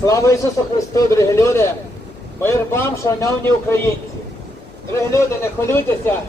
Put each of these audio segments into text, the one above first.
Слава Ісусу Христу, дорогі люди! Мир вам, шановні українці! Дорогі люди, не хвилюйтеся,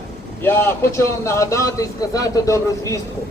я хочу вам нагадати і сказати добру звістку,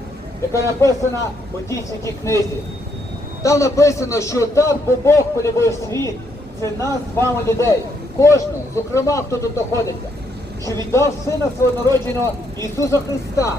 яка написана у тій святій книзі. Там написано, що так бо Бог полюбив світ, це нас з вами людей, кожного, зокрема, хто тут знаходиться, що віддав Сина свого народженого Ісуса Христа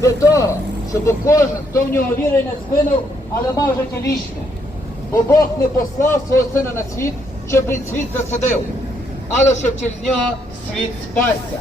для того, щоб кожен, хто в нього вірить, не згинув, але мав життя вічне. Бо Бог не послав свого сина на світ, щоб він світ засадив, але щоб через нього світ спасся.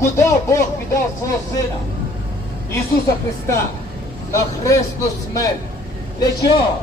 Куди Бог віддав свого сина? Ісуса Христа на хресну смерть. Для чого?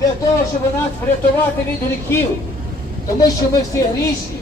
Для того, щоб нас врятувати від гріхів. Тому що ми всі грішні.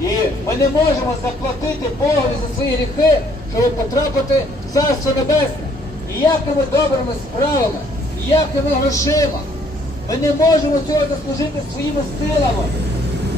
І ми не можемо заплатити Богові за свої гріхи, щоб потрапити в Царство Небесне. Ніякими добрими справами, ніякими грошима. Ми не можемо цього заслужити своїми силами.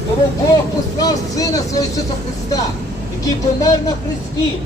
Тому Бог послав Сина свого Ісуса Христа, який помер на Христі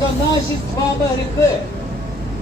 за наші з вами гріхи,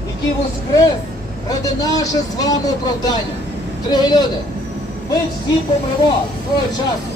який воскрес ради нашого з вами оправдання. Дорогі люди, ми всі помремо свого часу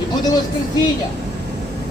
і буде воскресіння.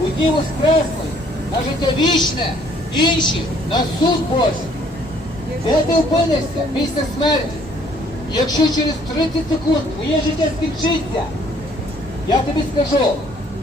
Одні воскресли на життя вічне, інші на суд Божий. Де ти опинишся після смерті? Якщо через 30 секунд твоє життя скінчиться, я тобі скажу,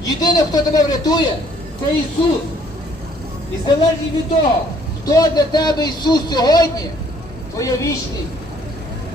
єдине, хто тебе врятує, це Ісус. І залежить від того, хто для тебе Ісус сьогодні, твоя вічність.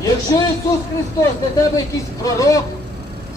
Якщо Ісус Христос для тебе якийсь пророк,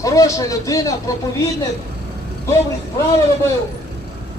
хороша людина, проповідник, добрі справи робив,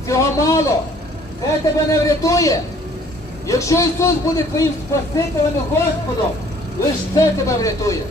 цього мало, це тебе не врятує. Якщо Ісус буде твоїм Спасителем і Господом, лише це тебе врятує.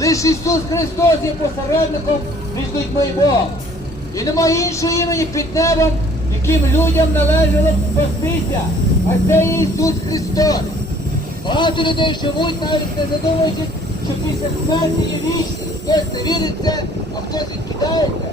Лише Ісус Христос є посередником між людьми і Богом. І немає іншого імені під небом, яким людям належало спастися. А це є Ісус Христос. Багато людей живуть, навіть не задумуючись, що після смерті є вічність. Хтось не вірить це, а хтось відкидає це.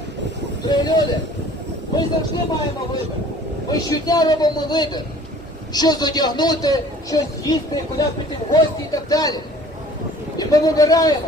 Дорогі люди, ми завжди маємо вибір. Ми щодня робимо вибір. Що зодягнути, що з'їсти, куди піти в гості і так далі. І ми вибираємо.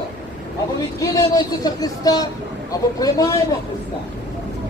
Або відкидаємо Ісуса Христа, або приймаємо Христа.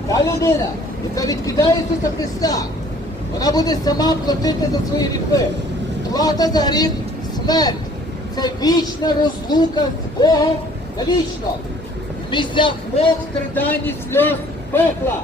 Та людина, яка відкидає Ісуса Христа, вона буде сама платити за свої гріхи. Плата за гріх смерть. Це вічна розлука з Богом навічно. В місцях мов, страдань і сльоз пекла.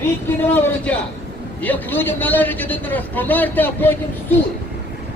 Звідки нема вороття. Як людям належить один раз померти, а потім суд.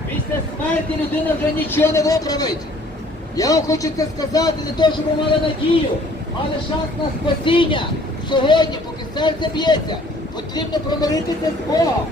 Після смерті людина вже нічого не виправить. Я вам хочу це сказати не то, щоб ви мали надію, мали шанс на спасіння. Сьогодні, поки серце б'ється, потрібно промиритися з Богом.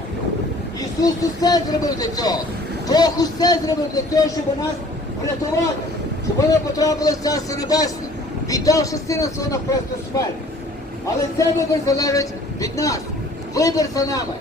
Ісус усе зробив для цього. Бог усе зробив для того, щоб нас врятувати, щоб ми потрапили в Царство Небесне, віддавши сина свого на хрестну смерть. Але це вибір залежить від нас. Вибір за нами.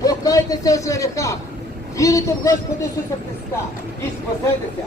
Покайтеся у своїх гріхах. Вірите в Господа Ісуса Христа і спасетеся.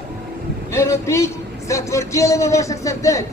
Не робіть затверділими ваших сердець.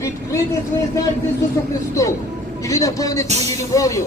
Відкрийте своє серце Ісусу Христу. І Він наповнить своєю любов'ю.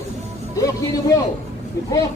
Бог є любов. І Бог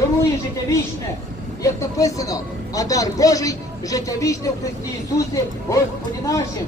дарує життя вічне. Як написано, а дар Божий життя вічне в Христі Ісусі, Господі нашим.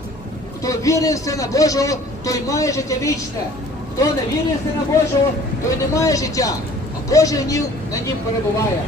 Хто вірить в Сина Божого, той має життя вічне. Хто не вірить в Сина Божого, той не має життя, а Божий гнів на нім перебуває.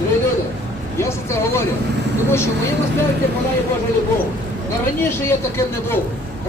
Дорогі люди, я все це говорю, тому що в моєму серці палає Божа любов. Но раніше я таким не був.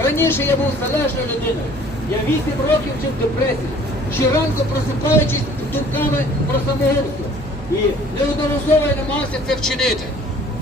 Раніше я був залежною людиною. Я вісім років жив в депресії. Щоранку просипаючись думками про самогубство. І неодноразово я намагався це вчинити.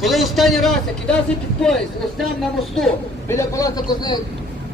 Коли останній раз я кидався під поїзд, ось на мосту, біля палацу Кузне...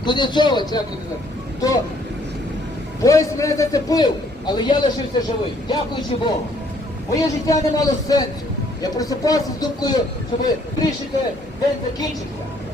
Кузнєцова, це як він називає, то поїзд мене зацепив, але я лишився живий. Дякуючи Богу. Моє життя не мало сенсу. Я просипався з думкою, щоб трішки день закінчився.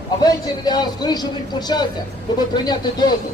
А ввечері лягав скоріше щоб він почався, щоб прийняти дозу.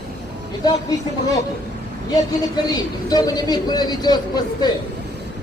І так вісім років. Ніякі лікарі, ніхто не міг мене від цього спасти.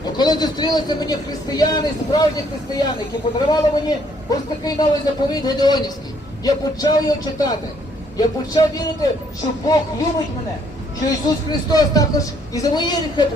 Но коли зустрілися мені християни, справжні християни, які подарували мені ось такий новий заповіт Гедеонівський, я почав його читати. Я почав вірити, що Бог любить мене, що Ісус Христос також і за мої гріхи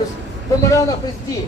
помирав на Христі.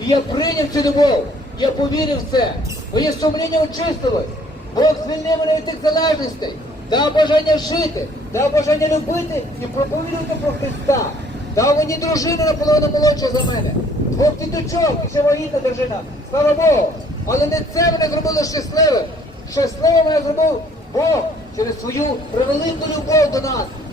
І я прийняв цю любов, я повірив в це. Моє сумління очистилось. Бог звільнив мене від тих залежностей, дав бажання жити, дав бажання любити і проповідувати про Христа. Дав мені дружину наполовину молодшу за мене. Двох діточок, ще вагітна дружина. Слава Богу! Але не це мене зробило щасливим. Щасливим мене зробив Бог через свою превелику любов до нас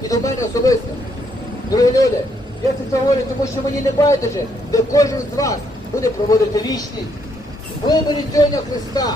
і до мене особисто. Дорогі люди, я це говорю, тому що мені не байдуже, де кожен з вас буде проводити вічність. Виберіть сьогодні Христа,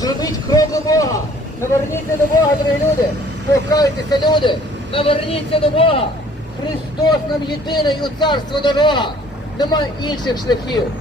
зробіть крок до Бога, наверніться до Бога, дорогі люди, покайтеся, люди, наверніться до Бога. Христос нам єдиний у царство дорога. Немає інших шляхів.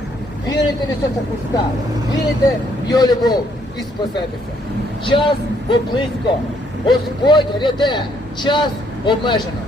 Вірите в Ісуса Христа, вірите в Його любов і спасетеся. Час бо близько. Господь гряде, час обмежено.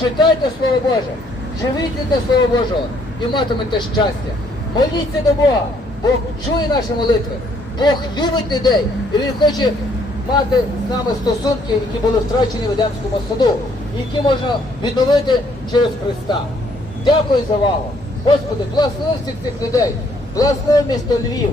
Читайте Слово Боже, живіть для Слова Божого і матимете щастя. Моліться до Бога, Бог чує наші молитви, Бог любить людей, і Він хоче мати з нами стосунки, які були втрачені в Едемському саду, які можна відновити через Христа. Дякую за увагу. Господи, благослови всіх цих людей, благослови місто Львів,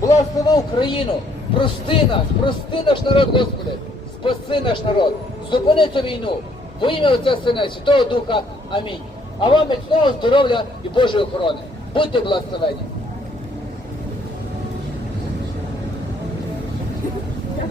благослови Україну, прости нас, прости наш народ, Господи, спаси наш народ, зупини цю війну. Во ім'я Отця Сина Святого Духа. Амінь. А вам міцного здоров'я і Божої охорони. Будьте благословені.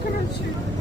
Я, коротше,